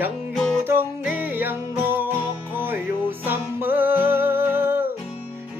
ยังอยู่ตรงนี้ยังรอคอยอยู่เสมอ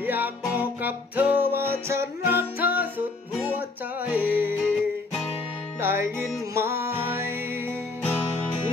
อยากบอกกับเธอว่าฉันรักเธอสุดหัวใจ ได้ยินไหม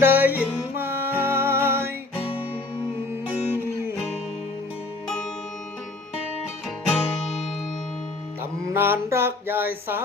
ได้ยินไหมตำนานรักยายสา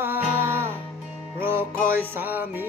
รอคอยสามี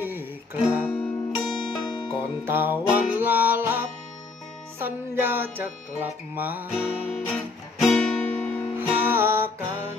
กลับ ก่อนตาวันลาลับ สัญญาจะกลับมา หากัน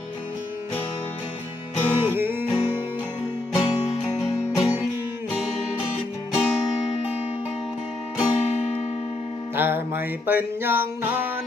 แต่ไม่เป็นอย่างนั้น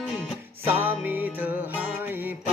สามีเธอหายไป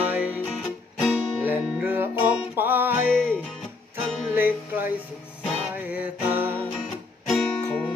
เล่นเรือออกไป ทะเลไกลสุดสายตา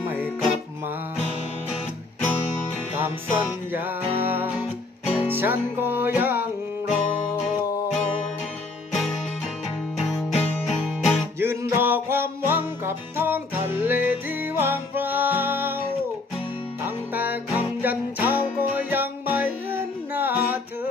ไม่กลับมา ตามสัญญา แต่ฉันก็ยังรอ ยืนรอความหวังกับท้องทะเลที่ว่างเปล่า ตั้งแต่คำยันเช้าก็ยังไม่เห็นหน้าเธอ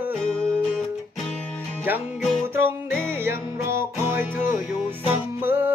ยังอยู่ตรงนี้ยังรอคอยเธออยู่เสมอ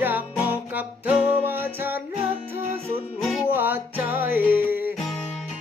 อยาก กับเธอว่าฉันรักเธอสุดหัวใจ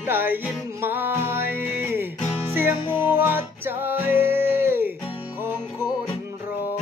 ได้ยินไหม เสียงหัวใจ ของคนรอ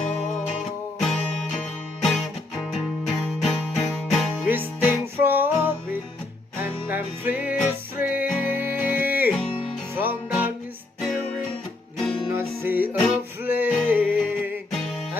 Visiting from it and I'm free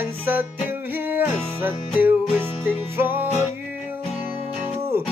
and still here still waiting for you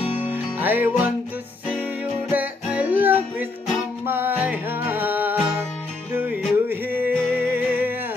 I want to see you that I love with all my heart do you hear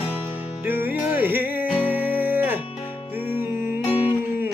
do you hear Mm.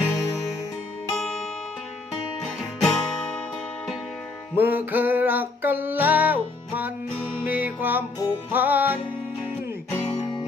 เมื่อเคยรักกันแล้วมันมีความผูกพัน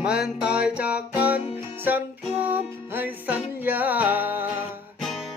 มันตายจากกัน ฉันพร้อมให้สัญญา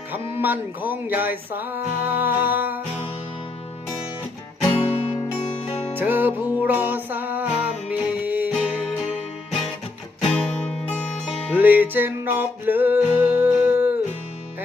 คำมั่นของยายสา เธอผู้รอสามี Legend of Love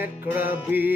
at กระบี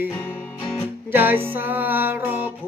ยายสารอผู